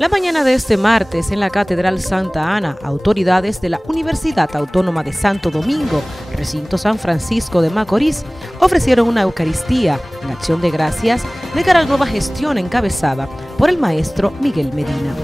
La mañana de este martes en la Catedral Santa Ana, autoridades de la Universidad Autónoma de Santo Domingo, recinto San Francisco de Macorís, ofrecieron una Eucaristía en acción de gracias de cara a la nueva gestión encabezada por el maestro Miguel Medina.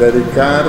Dedicar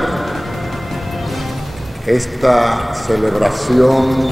esta celebración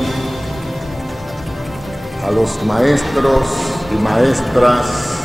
a los maestros y maestras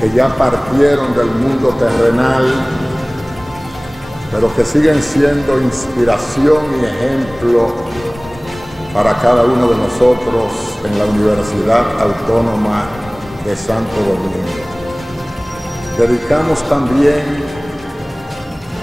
que ya partieron del mundo terrenal, pero que siguen siendo inspiración y ejemplo para cada uno de nosotros en la Universidad Autónoma de Santo Domingo. Dedicamos también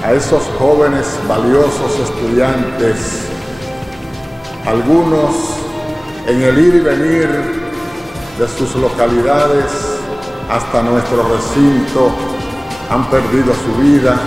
a esos jóvenes valiosos estudiantes, algunos en el ir y venir de sus localidades hasta nuestro recinto han perdido su vida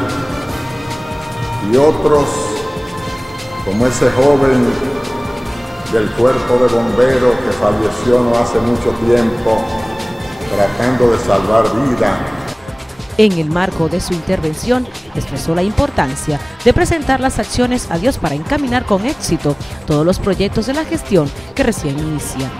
y otros, como ese joven del cuerpo de bombero que falleció no hace mucho tiempo tratando de salvar vida. En el marco de su intervención, expresó la importancia de presentar las acciones a Dios para encaminar con éxito todos los proyectos de la gestión que recién inicia.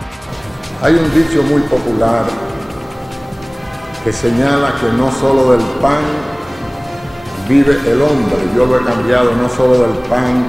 Hay un dicho muy popular que señala que no solo del pan vive el hombre, yo lo he cambiado, no solo del pan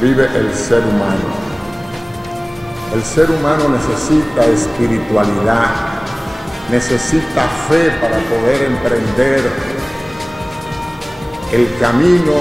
vive el ser humano. El ser humano necesita espiritualidad, necesita fe para poder emprender el camino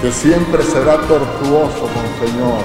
que siempre será tortuoso con Señor.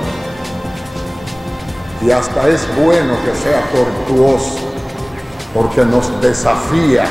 Y hasta es bueno que sea tortuoso porque nos desafía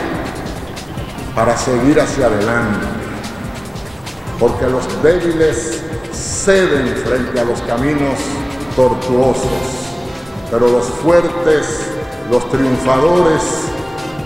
para seguir hacia adelante, porque los débiles ceden frente a los caminos tortuosos, pero los fuertes, los triunfadores,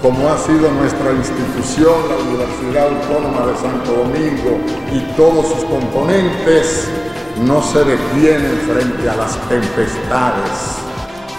como ha sido nuestra institución, la Universidad Autónoma de Santo Domingo y todos sus componentes, no se detienen frente a las tempestades.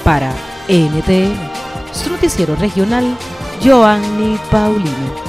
Para NTN su noticiero regional, Joanny Paulino.